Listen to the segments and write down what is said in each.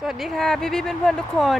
สวัสดีค่ะพี่พี่ๆเพื่อนๆทุกคน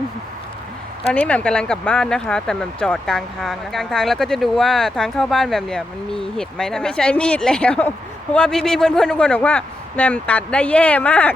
ตอนนี้แหม่มกำลังกลับบ้านนะคะ แต่แหม่มจอดกลางทางนะคะกลางทางแล้วก็จะดูว่าทางเข้าบ้านแหม่มเนี่ยมันมีเห็ดไหมนะไม่ใช้มีดแล้ว เพราะว่าพี่พี่ๆเพื่อนๆทุกคนบอกว่าแหม่มตัดได้แย่มาก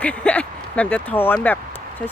แหม่มจะถอนแบบ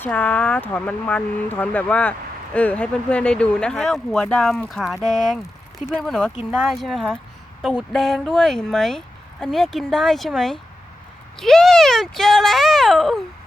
ช้าๆถอนมันๆถอนแบบว่า เออ ให้เพื่อนๆได้ดูนะคะหัวดำขาแดงที่เพื่อนๆบอกว่ากินได้ใช่ไหมคะตูดแดงด้วยเห็นไหมอันเนี้ยกินได้ใช่ไหมเย้เจอแล้ว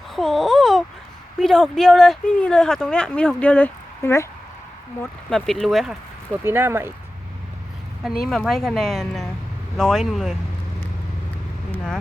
โห มีดอกเดียวเลยไม่มีเลยค่ะ ตรงเนี้ยมีดอกเดียวเลยเห็นไหมมดมาปิดรูไว้ค่ะเผื่อปีหน้ามาอีก อันนี้แบบให้คะแนนนะร้อยหนึ่งเลยนี่นะ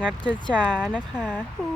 งัดช้าๆนะคะโอ้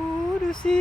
ดูสิ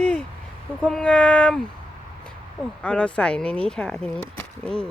ดูความงามโอ้เอาเราใส่ในนี้ค่ะทีนี้นี่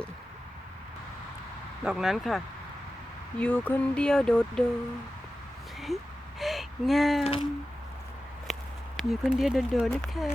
ดอกนั้นค่ะ อยู่คนเดียวโดดโดดงาม อยู่คนเดียวโดดๆนะคะ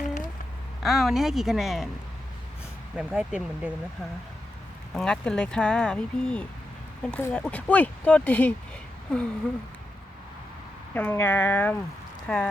อ้าววันนี้ให้กี่คะแนนแบบก็ให้เต็มเหมือนเดิมนะคะมางัดกันเลยค่ะ พี่ๆเพื่อนๆอุ๊ยอุ้ยโทษทีงามงามๆค่ะ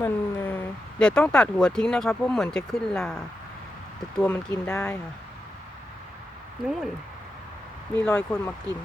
มันเอ่อเดี๋ยวต้องตัดหัวทิ้งนะคะเพราะเหมือนจะขึ้นลา แต่ตัวมันกินได้ค่ะนู่น มีรอยคนมากิน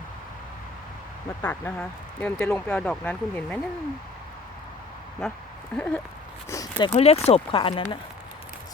มาตัดนะคะ เดี๋ยวมันจะลงไปเอาดอกนั้นคุณเห็นไหมนั่นนะแต่เขาเรียกศพค่ะอันนั้นอะ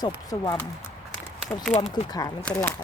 ศพสวัมศพสวัมคือขามันจะลาย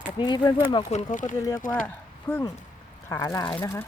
แต่พี่ๆเพื่อนๆบางคนเขาก็จะเรียกว่าพึ่งขาลายนะคะ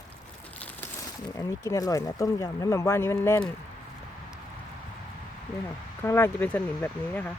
นี่อันนี้กินอร่อยนะต้มยำนะแบบว่าอันนี้มันแน่นนี่ค่ะข้างล่างจะเป็นสนิมแบบนี้นะคะ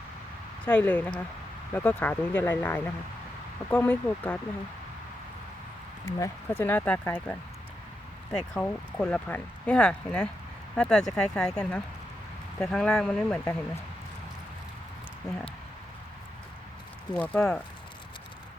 ใช่เลยนะคะ แล้วก็ขาตรงนี้จะลายๆนะคะแล้วกล้องไม่โฟกัสนะคะเห็นไหมเขาจะหน้าตาคล้ายกัน แต่เขาคนละพันนี่ค่ะ เห็นไหมหน้าตาจะคล้าย ๆ กันเนาะแต่ข้างล่างมันไม่เหมือนกันเห็นไหมนี่ค่ะหัวก็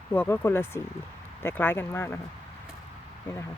หัวก็คนละสี แต่คล้ายกันมากนะคะ นี่นะคะ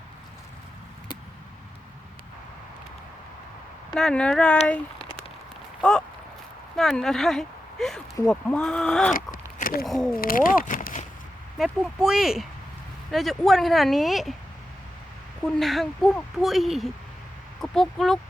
นั่นอะไร โอ้นั่นอะไรอวบมาก โอ้โห แม่ปุ้มปุ้ยเราจะอ้วนขนาดนี้ คุณนางปุ้มปุ้ยกระปุกลุก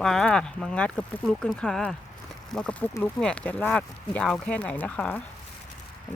มามางัดกระปุกลุกกันค่ะ ว่ากระปุกลุกเนี่ยจะลากยาวแค่ไหนนะคะ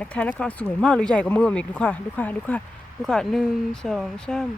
นะคะนะคะสวยมากเลยใหญ่กว่ามืออีกดูค่ะดูค่ะดูค่ะดูค่ะหนึ่งสองสาม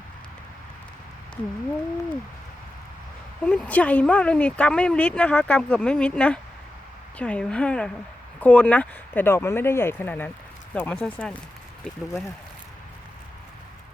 โอ้โหมันใหญ่มากเลยนี่กำไม่มิดนะคะกำเกือบไม่มิดนะใหญ่มากนะคะโคนนะ แต่ดอกมันไม่ได้ใหญ่ขนาดนั้น ดอกมันสั้นๆ ปิดรูไว้ค่ะ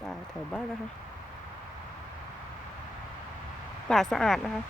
ป่าแถวบ้านนะคะ ป่าสะอาดนะคะ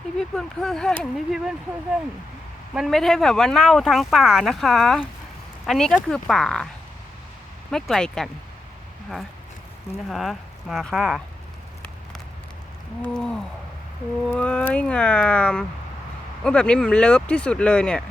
พี่พี่เพื่อนเพื่อนพี่พี่เพื่อนเพื่อนมันไม่ได้แบบว่าเน่าทั้งป่านะคะ อันนี้ก็คือป่า ไม่ไกลกันนะคะนี่นะคะ มาค่ะโอ้โหงามโอ้แบบนี้มันเลิฟที่สุดเลยเนี่ย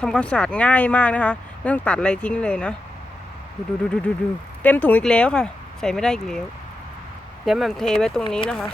ทำความสะอาดง่ายมากนะคะไม่ต้องตัดอะไรทิ้งเลยนะดูดูดูดูดูเต็มถุงอีกแล้วค่ะ ใส่ไม่ได้อีกแล้ว เดี๋ยวแม่เทไว้ตรงนี้นะคะ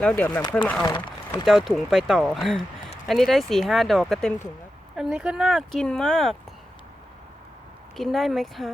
แล้วเดี๋ยวแหม่มค่อยมาเอาแหม่มจะเอาถุงไปต่อ อันนี้ได้สี่ห้าดอกก็เต็มถุงแล้ว อันนี้ก็น่ากินมาก กินได้ไหมคะ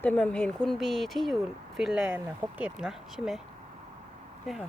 แต่แหม่มเห็นคุณบีที่อยู่ฟินแลนด์น่ะเขาเก็บนะใช่ไหมนี่ค่ะ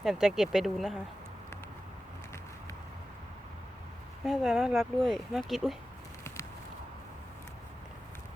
แหม่มจะเก็บไปดูนะคะน่าจะน่ารักด้วย น่ากิน อุ้ย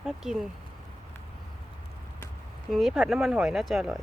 น่ากิน อย่างนี้ผัดน้ำมันหอยน่าจะอร่อย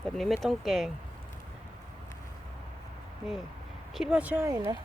แบบนี้ไม่ต้องแกง นี่ คิดว่าใช่นะ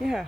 นี่ค่ะ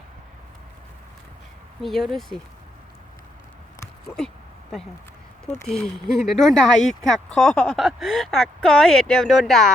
มีเยอะด้วยสิไปค่ะทุกทีเดี๋ยวโดนด่าอีกหักคอหักคอเห็ดเดี๋ยวโดนด่า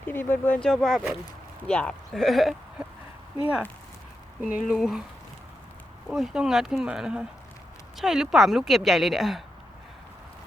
ที่พี่เพื่อนๆชอบว่าแบบหยาบ นี่ค่ะอยู่ในรูอุ้ยต้องงัดขึ้นมานะคะ ใช่หรือเปล่าไม่รู้เก็บใหญ่เลยเนี่ย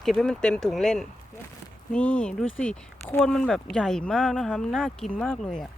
เก็บให้มันเต็มถุงเล่น นี่ดูสิโคนมันแบบใหญ่มากนะคะ มันน่ากินมากเลยอะ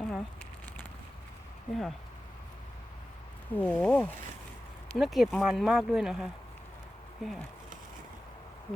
นะคะ นี่ค่ะ โหน่าเก็บมันมากด้วยนะคะ นี่ค่ะ โห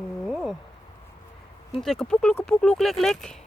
มันจะกระปุกลูกกระปุกลูกเล็กๆ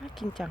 น่ากินจัง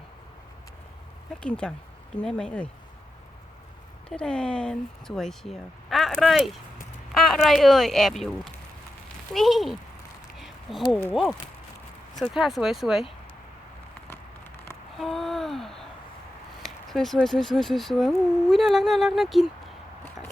น่ากินจัง กินได้ไหมเอ่ยแดนสวยเชียว อะไร อะไรเอ่ย แอบอยู่ นี่ โอ้โห สวยค่ะสวยสวยอ้าวสวยสวยสวยสวยสวยสวยอุ้ยน่ารักน่ารักน่ากิน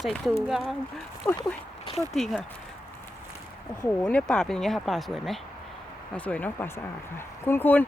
ใส่ถุงยางโอ้ยโอ้ยโทษทีค่ะ โอ้โห เนี่ยป่าเป็นอย่างเงี้ยค่ะ ป่าสวยไหมป่าสวยเนาะ ป่าสะอาดค่ะ คุณคุณ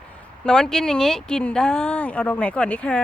นอนกินอย่างงี้ กินได้ เอาดอกไหนก่อนดีคะ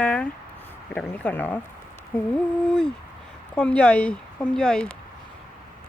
ดอกนี้ก่อนเนาะโอ้ยความใหญ่ ความใหญ่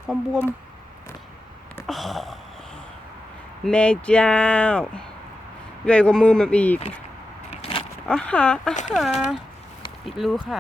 ความบวมอ้าว แม่เจ้า ใหญ่กว่ามือแบบอีกอาหาอาหาอีกรูค่ะ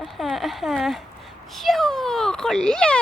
อาหาอาหาเชี่ยวคนละ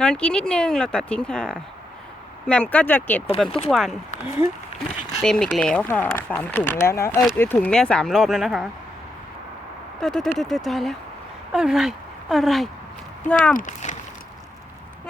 นอนกินนิดนึง เราตัดทิ้งค่ะ แมมก็จะเก็บกับแมมทุกวัน เต็มอีกแล้วค่ะ สามถุงแล้วนะ เออถุงเนี่ยสามรอบแล้วนะคะตายตายตายตายตายแล้ว อะไร อะไร งาม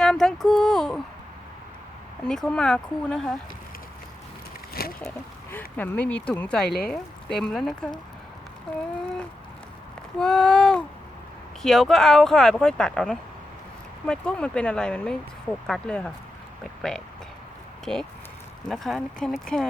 งามทั้งคู่ อันนี้เขามาคู่นะคะแหม่ไม่มีถุงใส่แล้ว เต็มแล้วนะคะ ว้าว เขียวก็เอาค่ะไม่ค่อยตัดเอาเนาะทำไมกล้งมันเป็นอะไรมันไม่โฟกัสเลยค่ะ แปลกๆโอเคนะคะนะคะนะคะ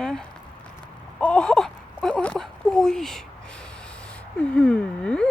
โอ้โหโอ้ยโอ้ยโอ้ยอือหือ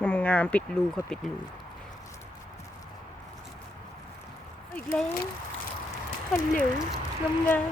งามงามๆปิดรูค่ะ ปิดรู อีกแล้วฮัลโหลงามงาม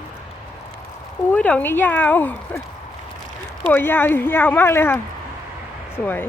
ๆอุ้ยดอกนี้ยาวโหยาวยาวมากเลยค่ะ สวย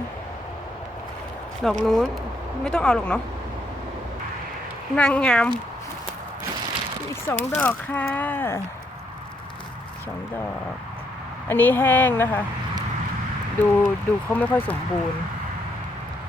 ดอกนู้นไม่ต้องเอาหรอกเนาะนางงาม อีกสองดอกค่ะสองดอก อันนี้แห้งนะคะ ดูดูเขาไม่ค่อยสมบูรณ์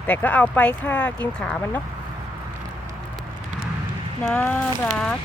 แต่ก็เอาไปค่ะกินขามันเนาะ น่ารัก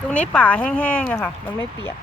ตรงนี้ป่าแห้งๆอะค่ะ มันไม่เปียก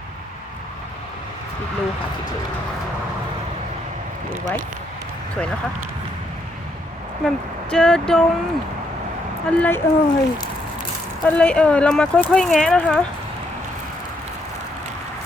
ปิดรูค่ะปิดรูดูไว้ สวยนะคะมันเจอดง อะไรเอ่ย อะไรเอ่ย เรามาค่อยๆแงะนะคะ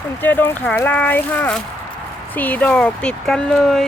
ผมเจอดงขาลายค่ะสี่ดอกติดกันเลย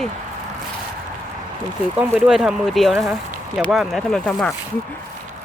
ผมถือกล้องไปด้วยทำมือเดียวนะคะ อย่าว่านะทำไมทำหัก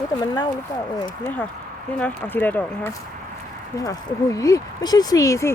แต่มันเน่าหรือเปล่าเอ่ยเนี่ยค่ะนี่นะเอาทีละดอกนะคะนี่ค่ะโอ้โหไม่ใช่สี่สิ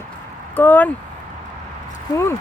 เกินนู่น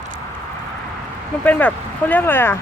มันเป็นแบบเขาเรียกอะไรอะ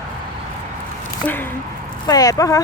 แปดปะคะ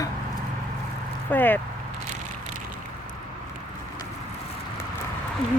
แปดโอ้โ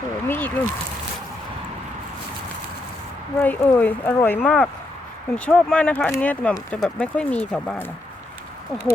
หมีอีกหนึ่งไรเอ่ยอร่อยมากผมชอบมากนะคะ อันเนี้ยแต่แบบจะแบบไม่ค่อยมีแถวบ้านนะ โอ้โห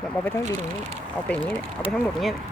แบบเอาไปทั้งดินนี้เอาไปอย่างนี้เนี่ยเอาไปทั้งหมดอย่างนี้เนี่ย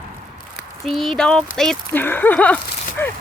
จีดอกติด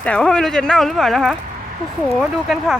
แต่ว่าไม่รู้จะเน่าหรือเปล่านะคะ โอ้โห ดูกันค่ะ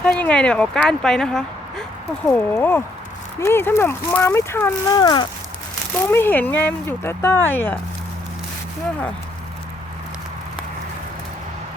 ถ้ายังไงเนี่ยแบบเอาก้านไปนะคะ โอ้โห นี่ถ้าแบบมาไม่ทันน่ะมองไม่เห็นไงมันอยู่ใต้ๆอะเนี่ยค่ะ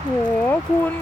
โหคุณ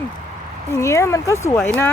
อย่างเงี้ยมันก็สวยนะ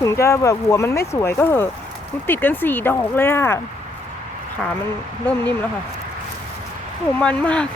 ถึงจะแบบหัวมันไม่สวยก็เหอะมันติดกันสี่ดอกเลยอะ ขามันเริ่มนิ่มแล้วค่ะโหมันมาก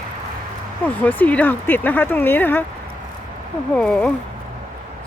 โอ้โหสี่ดอกติดนะคะ ตรงนี้นะคะ โอ้โห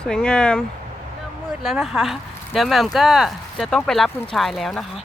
สวยงาม เริ่มมืดแล้วนะคะ เดี๋ยวแหม่มก็จะต้องไปรับคุณชายแล้วนะคะ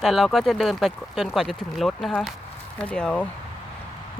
แต่เราก็จะเดินไปจนกว่าจะถึงรถนะคะ แล้วเดี๋ยว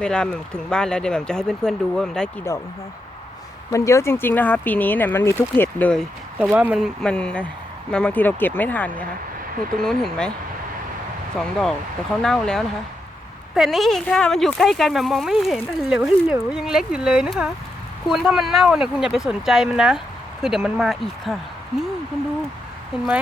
เวลาแหม่มถึงบ้านแล้วเดี๋ยวแหม่มจะให้เพื่อนๆดูว่าแหม่มได้กี่ดอกนะคะ มันเยอะจริง ๆนะคะ ปีนี้เนี่ยมันมีทุกเห็ดเลย แต่ว่ามันมันมันบางทีเราเก็บไม่ทันไงคะดูตรงนู้นเห็นไหม สองดอก แต่เขาเน่าแล้วนะคะ แต่นี่ค่ะมันอยู่ใกล้กันแบบมองไม่เห็นฮัลโหลฮัลโหลวยังเล็กอยู่เลยนะคะ คุณถ้ามันเน่าเนี่ยคุณอย่าไปสนใจมันนะ คือเดี๋ยวมันมาอีกค่ะ นี่คุณดูเห็นไหม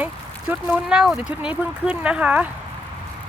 ชุดนู้นเน่าแต่ชุดนี้เพิ่งขึ้นนะคะ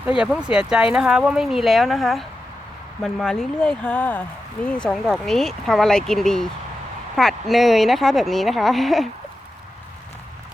เราอย่าเพิ่งเสียใจนะคะ ว่าไม่มีแล้วนะคะ มันมาเรื่อยๆค่ะ นี่สองดอกนี้ทำอะไรกินดี ผัดเนยนะคะ แบบนี้นะคะ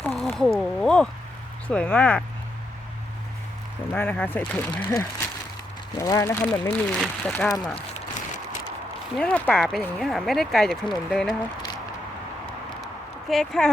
โอ้โห สวยมาก วยมากนะคะ ใส่ถุงแต่ว่านะคะมันไม่มีตะกร้ามาเนี่ยค่ะป่าเป็นอย่างนี้ค่ะ ไม่ได้ไกลจากถนนเลยนะคะ โอเคค่ะ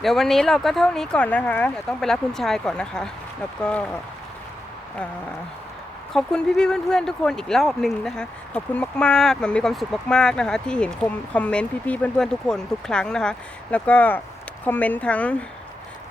เดี๋ยววันนี้เราก็เท่านี้ก่อนนะคะ เดี๋ยวต้องไปรับคุณชายก่อนนะคะ แล้วก็ขอบคุณพี่ๆเพื่อนๆทุกคนอีกรอบหนึ่งนะคะ ขอบคุณมากๆมันมีความสุขมากๆนะคะ ที่เห็นคอมคอมเมนต์พี่ๆเพื่อนๆทุกคนทุกครั้งนะคะ แล้วก็คอมเมนต์ทั้ง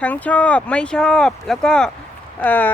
ทั้งชอบไม่ชอบแล้วก็ เอ่อ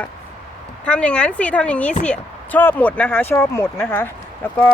ทำอย่างนั้นสิทำอย่างนี้สิชอบหมดนะคะ ชอบหมดนะคะ แล้วก็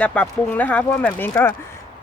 จะปรับปรุงนะคะ เพราะว่าแหม่มเองก็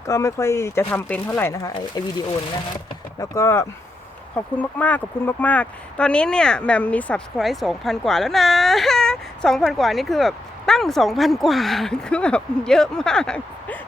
ก็ไม่ค่อยจะทำเป็นเท่าไหร่นะคะไอไอวิดีโอนี้นะคะ แล้วก็ ขอบคุณมากๆขอบคุณมากๆ ตอนนี้เนี่ยแหม่มมี subscribe 2,000 กว่าแล้วนะ 2,000 กว่านี่คือแบบตั้ง 2,000 กว่าคือแบบเยอะมาก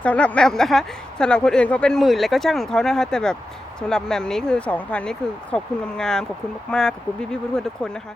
สำหรับแหม่มนะคะสำหรับคนอื่นเขาเป็นหมื่นแล้วก็ช่างของเขานะคะ แต่แบบสำหรับแหม่มนี้คือ 2,000 นี่คือขอบคุณงามๆขอบคุณมากๆขอบคุณพี่ๆเพื่อนๆทุกคนนะคะ